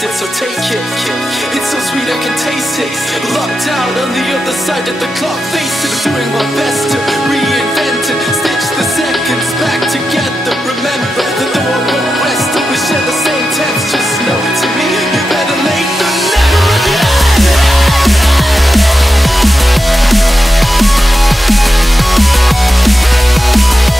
to so take it. It's so sweet I can taste it. Locked out on the other side of the clock, facing, doing my best to